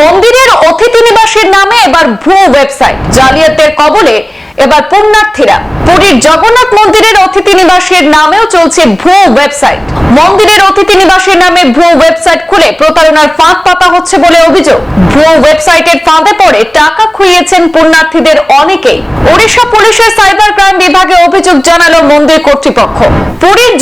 মন্দিরের অতিথি নিবাসের নামে এবার ভুয়ো ওয়েবসাইট জালিয়াতের কবলে এবার পুণ্যার্থীরা। পুরীর জগন্নাথ মন্দিরের অতিথি নিবাসের নামেও চলছে ভুয়ো ওয়েবসাইট মন্দিরের অতিথি নিবাসের নামে ভুয়ো ওয়েবসাইট খুলে প্রতারণার ফাঁদ পাতা হচ্ছে বলে অভিযোগ। ভুয়ো ওয়েবসাইটের ফাঁদে পড়ে টাকা খুইয়েছেন পুণ্যার্থীদের অনেকেই। ওড়িশা পুলিশের সাইবার ক্রাইম বিভাগে অভিযোগ জানালো মন্দির কর্তৃপক্ষ। পুরীর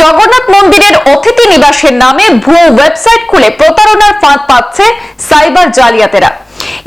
জগন্নাথ মন্দিরের অতিথি নিবাসের নামে ভুয়ো ওয়েবসাইট খুলে প্রতারণার ফাঁদ পাচ্ছে সাইবার জালিয়াতেরা।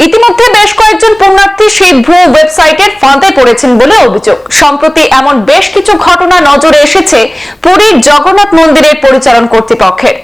ইতিমধ্যে বেশ কয়েকজন পুণ্যার্থী সেই ভুয়ো ওয়েবসাইটের ফাঁদে পড়েছেন বলে অভিযোগ। সম্প্রতি এমন বেশ কিছু ঘটনা নজরে এসেছে পুরীর জগন্নাথ মন্দিরের পরিচালন কর্তৃপক্ষের।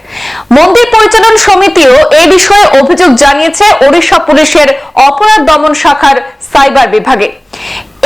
মন্দির পরিচালন সমিতিও এই বিষয়ে অভিযোগ জানিয়েছে ওড়িশা পুলিশের অপরাধ দমন শাখার সাইবার বিভাগে।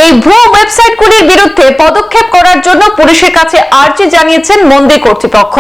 এই ভুয়ো ওয়েবসাইটগুলির বিরুদ্ধে পদক্ষেপ করার জন্য পুলিশের কাছে আর্জি জানিয়েছেন মন্দির কর্তৃপক্ষ।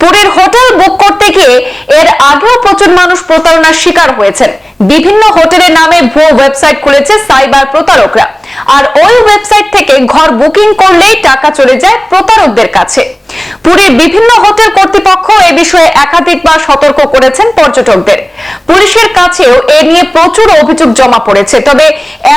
পুরীর হোটেল বুক করতে গিয়ে এর আগেও প্রচুর মানুষ প্রতারণার শিকার হয়েছেন। বিভিন্ন হোটেলের নামে ভুয়ো ওয়েবসাইট খুলেছে সাইবার প্রতারকরা। আর ওই ওয়েবসাইট থেকে ঘর বুকিং করলেই টাকা চলে যায় প্রতারকদের কাছে। পুরীর বিভিন্ন হোটেল কর্তৃপক্ষ এ বিষয়ে একাধিকবার সতর্ক করেছেন পর্যটকদের। পুলিশের কাছেও এ নিয়ে প্রচুর অভিযোগ জমা পড়েছে। তবে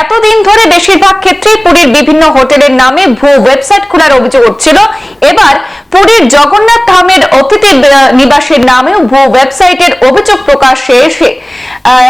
এতদিন ধরে বেশিরভাগ ক্ষেত্রেই পুরীর বিভিন্ন হোটেলের নামে ভুয়ো ওয়েবসাইট খোলার অভিযোগ উঠছিল। এবার পুরীর জগন্নাথ ধামের অতিথি নিবাসের নামেও ভুয়ো ওয়েবসাইটের অভিযোগ প্রকাশ্যে এসে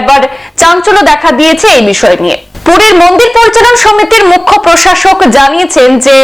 এবার চাঞ্চল্য দেখা দিয়েছে এই বিষয় নিয়ে। পুরীর মন্দির পরিচালন সমিতির মুখ্য প্রশাসক জানিয়েছেন যে,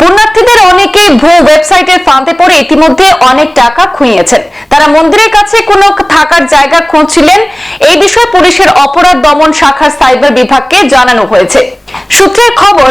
পুণ্যার্থীদের অনেকেই ভুয়ো ওয়েবসাইটের ফাঁদে পড়ে ইতিমধ্যে অনেক টাকা খুইয়েছেন তারা মন্দিরের কাছে কোনো থাকার জায়গা খুঁজছিলেন। এই বিষয়ে পুলিশের অপরাধ দমন শাখার সাইবার বিভাগকে জানানো হয়েছে। সূত্রের খবর,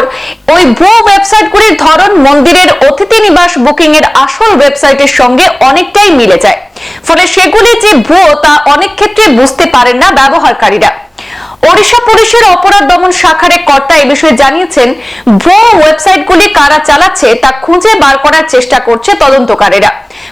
ওই ভুয়ো ওয়েবসাইটগুলির ধরন মন্দিরের অতিথি নিবাস বুকিং এর আসল ওয়েবসাইটের সঙ্গে অনেকটাই মিলে যায়। ফলে সেগুলি যে ভুয়ো তা অনেক ক্ষেত্রে বুঝতে পারেন না ব্যবহারকারীরা। ওড়িশা পুলিশের অপরাধ দমন শাখার এক কর্তা এ বিষয়ে জানিয়েছেন ভুয়ো ওয়েবসাইটগুলি কারা চালাচ্ছে তা খুঁজে বার করার চেষ্টা করছে তদন্তকারীরা।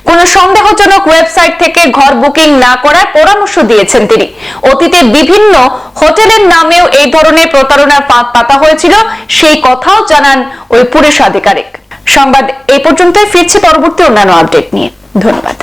কোনো সন্দেহজনক ওয়েবসাইট থেকে ঘর বুকিং না করার পরামর্শ দিয়েছেন তিনি। অতীতে বিভিন্ন হোটেলের নামেও এই ধরনের প্রতারণার ফাঁদ পাতা হয়েছিল, সেই কথাও জানান ওই পুলিশ আধিকারিক। সংবাদ এই পর্যন্তই, ফিরছি পরবর্তী অন্যান্য আপডেট নিয়ে। ধন্যবাদ।